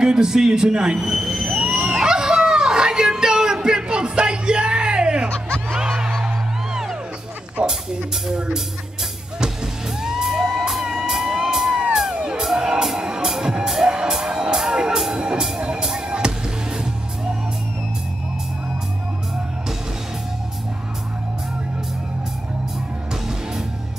good to see you tonight. How you doing, people? Say yeah! Fucking nerd.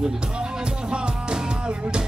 All the holidays.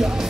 So